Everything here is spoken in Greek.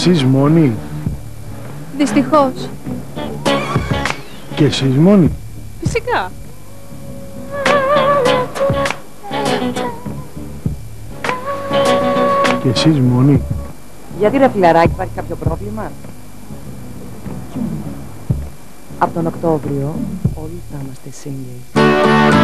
εσείς μόνοι. Δυστυχώς. Και εσείς μόνοι. Φυσικά. Και εσείς μόνοι. Γιατί ρε φιλαράκι υπάρχει κάποιο πρόβλημα; Από τον Οκτώβριο όλοι θα είμαστε σύγκριοι.